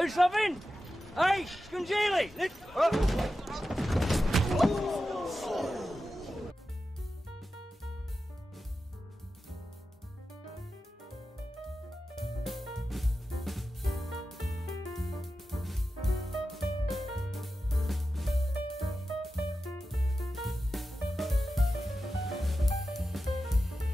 Do something! Hey, Scungili! Oh!